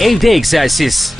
evde egzersiz.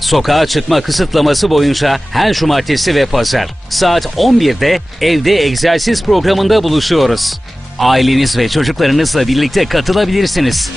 Sokağa çıkma kısıtlaması boyunca her cumartesi ve pazar saat 11'de evde egzersiz programında buluşuyoruz. Aileniz ve çocuklarınızla birlikte katılabilirsiniz.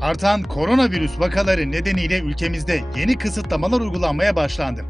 Artan koronavirüs vakaları nedeniyle ülkemizde yeni kısıtlamalar uygulanmaya başlandı.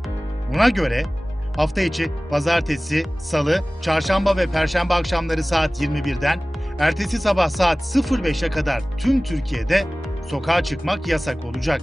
Buna göre hafta içi pazartesi, salı, çarşamba ve perşembe akşamları saat 21'den ertesi sabah saat 05'e kadar tüm Türkiye'de sokağa çıkmak yasak olacak.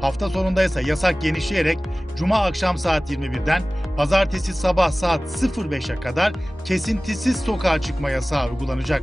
Hafta sonunda ise yasak genişleyerek cuma akşam saat 21'den pazartesi sabah saat 05'e kadar kesintisiz sokağa çıkma yasağı uygulanacak.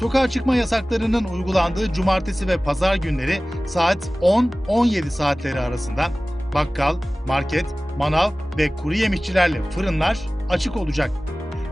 Sokağa çıkma yasaklarının uygulandığı cumartesi ve pazar günleri saat 10-17 saatleri arasında bakkal, market, manav ve kuru yemişçilerle fırınlar açık olacak.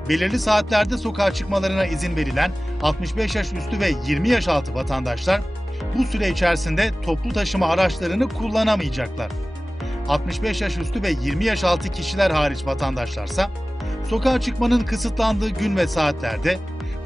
Belirli saatlerde sokağa çıkmalarına izin verilen 65 yaş üstü ve 20 yaş altı vatandaşlar bu süre içerisinde toplu taşıma araçlarını kullanamayacaklar. 65 yaş üstü ve 20 yaş altı kişiler hariç vatandaşlarsa sokağa çıkmanın kısıtlandığı gün ve saatlerde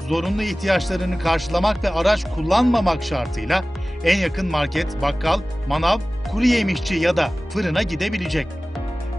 zorunlu ihtiyaçlarını karşılamak ve araç kullanmamak şartıyla en yakın market, bakkal, manav, kuru yemişçi ya da fırına gidebilecek.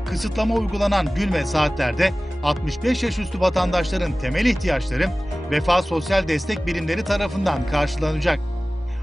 Kısıtlama uygulanan gün ve saatlerde 65 yaş üstü vatandaşların temel ihtiyaçları Vefa Sosyal Destek Birimleri tarafından karşılanacak.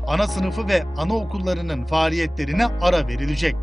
Ana sınıfı ve anaokullarının faaliyetlerine ara verilecek.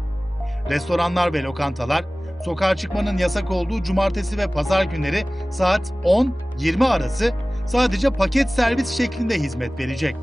Restoranlar ve lokantalar sokağa çıkmanın yasak olduğu cumartesi ve pazar günleri saat 10-20 arası sadece paket servis şeklinde hizmet verecek.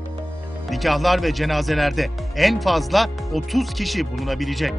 Nikahlar ve cenazelerde en fazla 30 kişi bulunabilecek.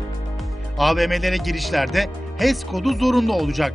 AVM'lere girişlerde HES kodu zorunlu olacak.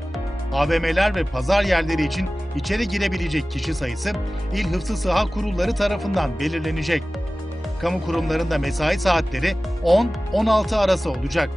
AVM'ler ve pazar yerleri için içeri girebilecek kişi sayısı İl Hıfzı Sıha Kurulları tarafından belirlenecek. Kamu kurumlarında mesai saatleri 10-16 arası olacak.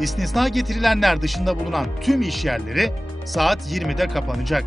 İstisna getirilenler dışında bulunan tüm iş yerleri saat 20'de kapanacak.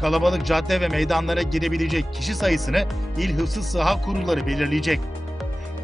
Kalabalık cadde ve meydanlara girebilecek kişi sayısını İl Hıfzı Sıha Kurulları belirleyecek.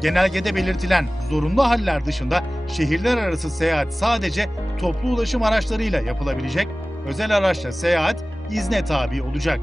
Genelgede belirtilen zorunlu haller dışında şehirler arası seyahat sadece toplu ulaşım araçlarıyla yapılabilecek, özel araçla seyahat izne tabi olacak.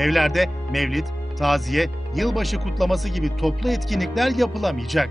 Evlerde mevlid, taziye, yılbaşı kutlaması gibi toplu etkinlikler yapılamayacak.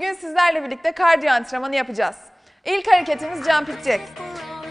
Bugün sizlerle birlikte kardiyo antrenmanı yapacağız. İlk hareketimiz jumping jack.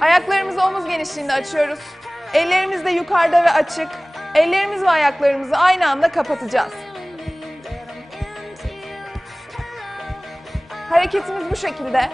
Ayaklarımızı omuz genişliğinde açıyoruz. Ellerimiz de yukarıda ve açık. Ellerimiz ve ayaklarımızı aynı anda kapatacağız. Hareketimiz bu şekilde.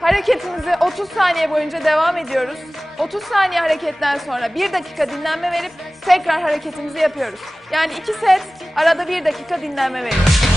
Hareketimizi 30 saniye boyunca devam ediyoruz. 30 saniye hareketten sonra 1 dakika dinlenme verip tekrar hareketimizi yapıyoruz. Yani 2 set arada 1 dakika dinlenme veriyoruz.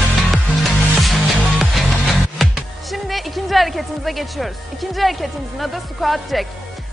Hareketimize geçiyoruz. İkinci hareketimizin adı squat jack.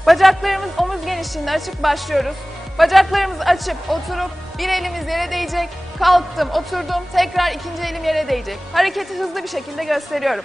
Bacaklarımız omuz genişliğinde açık başlıyoruz. Bacaklarımızı açıp oturup bir elimiz yere değecek. Kalktım, oturdum. Tekrar ikinci elim yere değecek. Hareketi hızlı bir şekilde gösteriyorum.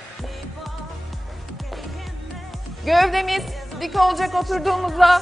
Gövdemiz dik olacak oturduğumuzda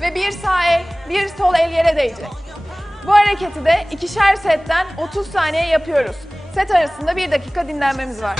ve bir sağ el, bir sol el yere değecek. Bu hareketi de ikişer setten 30 saniye yapıyoruz. Set arasında bir dakika dinlenmemiz var.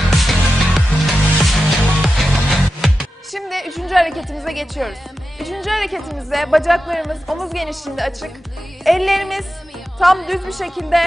Şimdi üçüncü hareketimize geçiyoruz. Üçüncü hareketimizde bacaklarımız omuz genişliğinde açık. Ellerimiz tam düz bir şekilde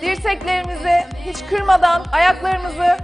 dirseklerimizi hiç kırmadan ayaklarımızı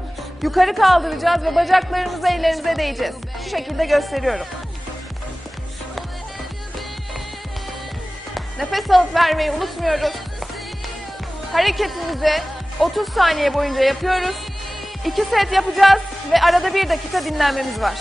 yukarı kaldıracağız ve bacaklarımızı ellerimize değeceğiz. Şu şekilde gösteriyorum. Nefes alıp vermeyi unutmuyoruz. Hareketimizi 30 saniye boyunca yapıyoruz. 2 set yapacağız ve arada 1 dakika dinlenmemiz var.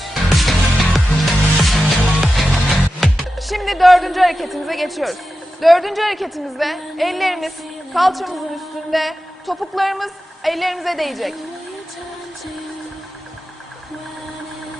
Şimdi dördüncü hareketimize geçiyoruz. Dördüncü hareketimizde ellerimiz kalçamızın üstünde, topuklarımız ellerimize değecek.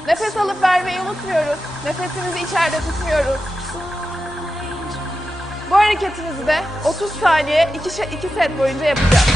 Nefes alıp vermeyi unutmuyoruz. Nefesimizi içeride tutmuyoruz. Bu hareketimizi de 30 saniye 2, set boyunca yapacağız.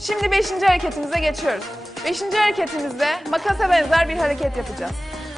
Şimdi 5. hareketimize geçiyoruz. 5. hareketimizde makasa benzer bir hareket yapacağız.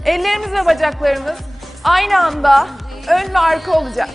Ellerimiz ve bacaklarımız aynı anda ön ve arka olacak.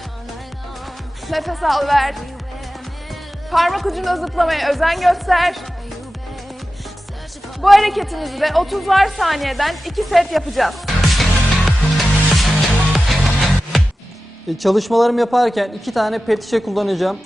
Nefes al ver. Parmak ucuna zıplamaya özen göster. Bu hareketimizi de 30'lar saniyeden 2 set yapacağız. E, Çalışmalarımı yaparken iki tane pet şişe kullanacağım.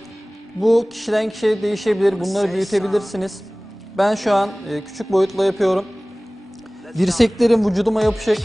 Bu kişiden kişiye değişebilir. Bunları büyütebilirsiniz. Ben şu an e, küçük boyutla yapıyorum. Dirseklerim vücuduma yapışık.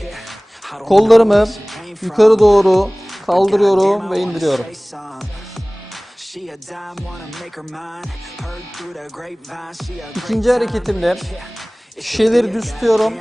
Kollarımı yukarı doğru kaldırıyorum ve indiriyorum. İkinci hareketimde şişeleri düz tutuyorum.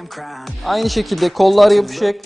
Aynı şekilde kollar yapışık.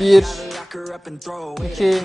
Bir, iki,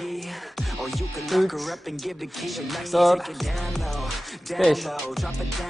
üç, dört, beş.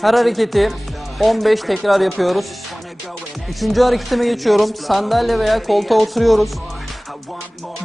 Her hareketi 15 tekrar yapıyoruz. Üçüncü hareketime geçiyorum. Sandalye veya koltuğa oturuyoruz.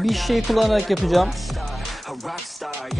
Bir şey kullanarak yapacağım.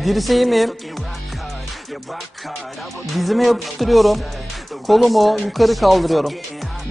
Dirseğimi dizime yapıştırıyorum. Kolumu yukarı kaldırıyorum.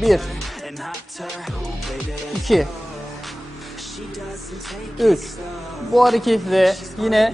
Bir, iki, üç. Bu hareketle yine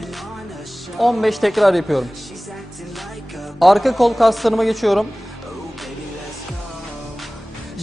15 tekrar yapıyorum. Arka kol kaslarıma geçiyorum.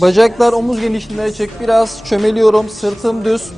Bacaklar omuz genişliğinde açık. Biraz çömeliyorum. Sırtım düz.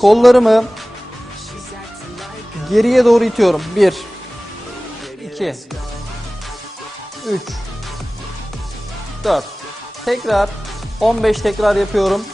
Kollarımı geriye doğru itiyorum. 1 2 3 4 Tekrar 15 tekrar yapıyorum.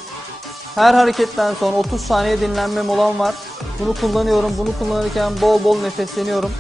Her hareketten sonra 30 saniye dinlenme molam var. Bunu kullanıyorum. Bunu kullanırken bol bol nefesleniyorum.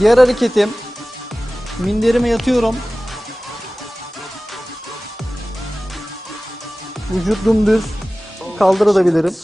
Diğer hareketim minderime yatıyorum. Vücut düz kaldırabilirim.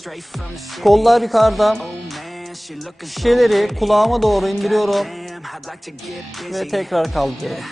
Kollar yukarıda. Şişeleri kulağıma doğru indiriyorum ve tekrar kaldırıyorum.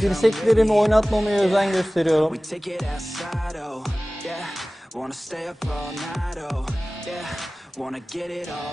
Dirseklerimi oynatmamaya özen gösteriyorum.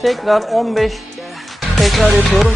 Tekrar 15 tekrar yapıyorum.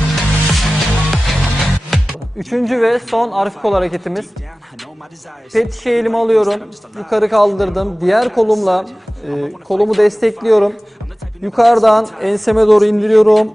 Üçüncü ve son arka kol hareketimiz. Pet şişe elime alıyorum. Yukarı kaldırdım. Diğer kolumla e, kolumu destekliyorum. Yukarıdan enseme doğru indiriyorum.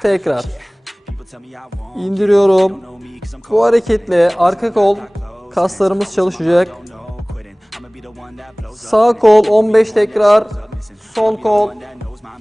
Tekrar. İndiriyorum. Bu hareketle arka kol kaslarımız çalışacak. Sağ kol 15 tekrar. Sol kol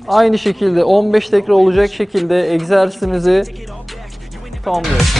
aynı şekilde 15 tekrar olacak şekilde egzersizimizi tamamlıyoruz.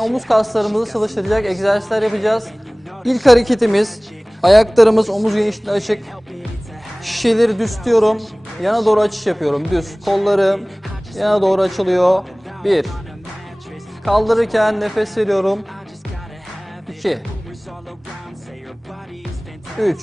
Omuz kaslarımızı çalıştıracak egzersizler yapacağız. İlk hareketimiz ayaklarımız omuz genişliğinde açık. Şişeleri düz tutuyorum. Yana doğru açış yapıyorum. Düz. Kollarım yana doğru açılıyor. 1 Kaldırırken nefes veriyorum. 2 3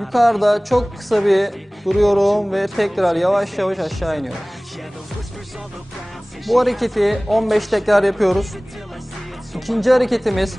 Yukarıda çok kısa bir duruyorum ve tekrar yavaş yavaş aşağı iniyorum. Bu hareketi 15 tekrar yapıyoruz. İkinci hareketimiz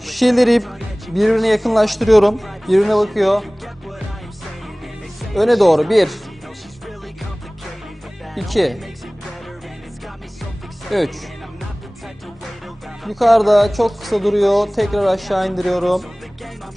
şişeleri birbirine yakınlaştırıyorum. Birbirine bakıyor. Öne doğru. 1 2 3 Yukarıda çok kısa duruyor. Tekrar aşağı indiriyorum.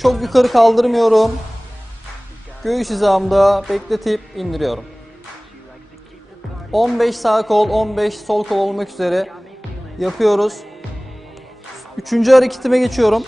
Çok yukarı kaldırmıyorum. Göğüs hizamda bekletip indiriyorum. 15 sağ kol, 15 sol kol olmak üzere yapıyoruz. Üçüncü hareketime geçiyorum.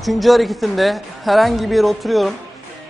Üçüncü hareketimde herhangi bir yere oturuyorum.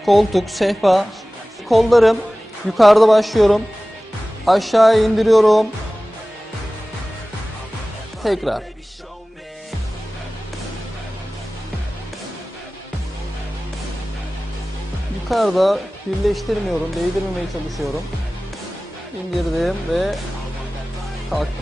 Koltuk, sehpa, kollarım yukarıda başlıyorum. Aşağı indiriyorum. Tekrar. Yukarıda birleştirmiyorum, değdirmemeye çalışıyorum. İndirdim ve kalktım.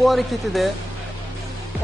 Bu hareketi de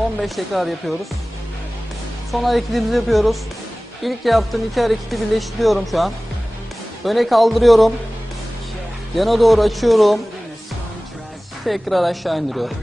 15 tekrar yapıyoruz. Son hareketimizi yapıyoruz. İlk yaptığım iki hareketi birleştiriyorum şu an. Öne kaldırıyorum. Yana doğru açıyorum. Tekrar aşağı indiriyorum.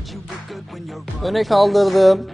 Öne kaldırdım.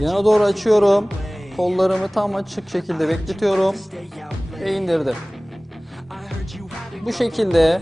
Yana doğru açıyorum. Kollarımı tam açık şekilde bekletiyorum. Ve indirdim. Bu şekilde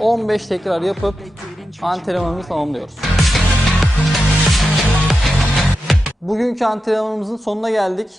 15 tekrar yapıp antrenmanımızı tamamlıyoruz. Bugünkü antrenmanımızın sonuna geldik.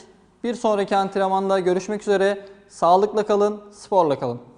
Bir sonraki antrenmanda görüşmek üzere. Sağlıkla kalın, sporla kalın.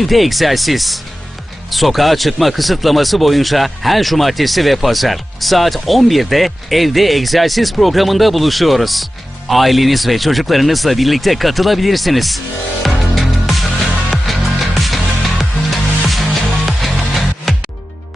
Evde egzersiz. Sokağa çıkma kısıtlaması boyunca her cumartesi ve pazar saat 11'de evde egzersiz programında buluşuyoruz. Aileniz ve çocuklarınızla birlikte katılabilirsiniz.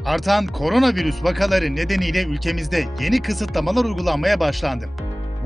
Artan koronavirüs vakaları nedeniyle ülkemizde yeni kısıtlamalar uygulanmaya başlandı.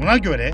Buna göre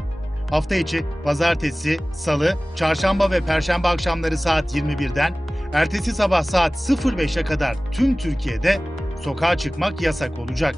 hafta içi pazartesi, salı, çarşamba ve perşembe akşamları saat 21'den ertesi sabah saat 05'e kadar tüm Türkiye'de sokağa çıkmak yasak olacak.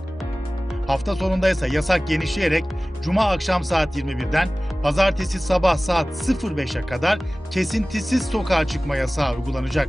Hafta sonunda ise yasak genişleyerek cuma akşam saat 21'den pazartesi sabah saat 05'e kadar kesintisiz sokağa çıkma yasağı uygulanacak.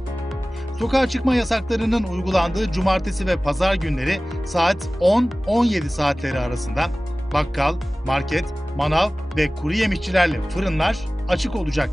Sokağa çıkma yasaklarının uygulandığı cumartesi ve pazar günleri saat 10-17 saatleri arasında bakkal, market, manav ve kuru yemişçilerle fırınlar açık olacak.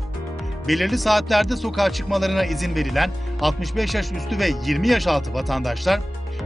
Belirli saatlerde sokağa çıkmalarına izin verilen 65 yaş üstü ve 20 yaş altı vatandaşlar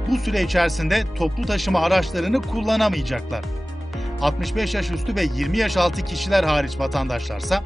bu süre içerisinde toplu taşıma araçlarını kullanamayacaklar. 65 yaş üstü ve 20 yaş altı kişiler hariç vatandaşlarsa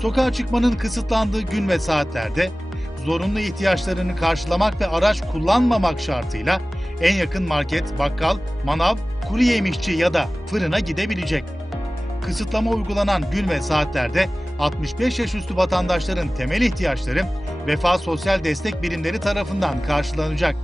sokağa çıkmanın kısıtlandığı gün ve saatlerde zorunlu ihtiyaçlarını karşılamak ve araç kullanmamak şartıyla en yakın market, bakkal, manav, kuru yemişçi ya da fırına gidebilecek. Kısıtlama uygulanan gün ve saatlerde 65 yaş üstü vatandaşların temel ihtiyaçları Vefa Sosyal Destek Birimleri tarafından karşılanacak.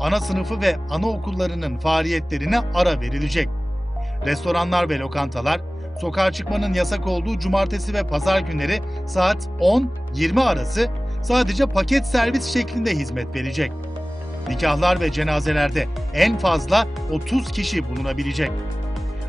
Ana sınıfı ve anaokullarının faaliyetlerine ara verilecek. Restoranlar ve lokantalar sokağa çıkmanın yasak olduğu cumartesi ve pazar günleri saat 10-20 arası sadece paket servis şeklinde hizmet verecek. Nikahlar ve cenazelerde en fazla 30 kişi bulunabilecek.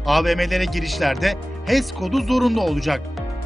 AVM'lere girişlerde HES kodu zorunlu olacak.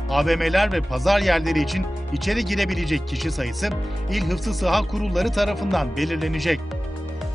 AVM'ler ve pazar yerleri için içeri girebilecek kişi sayısı İl Hıfzı Sıha Kurulları tarafından belirlenecek.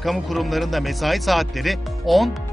Kamu kurumlarında mesai saatleri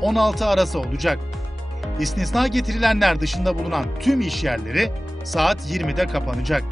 10-16 arası olacak. İstisna getirilenler dışında bulunan tüm iş yerleri saat 20'de kapanacak.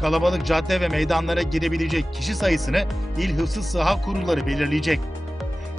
Kalabalık cadde ve meydanlara girebilecek kişi sayısını İl Hıfzı Sıha Kurulları belirleyecek.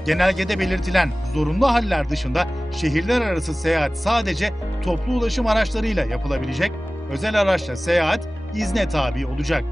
Genelgede belirtilen zorunlu haller dışında şehirler arası seyahat sadece toplu ulaşım araçlarıyla yapılabilecek, özel araçla seyahat izne tabi olacak.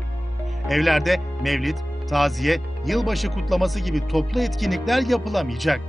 Evlerde mevlid, taziye, yılbaşı kutlaması gibi toplu etkinlikler yapılamayacak.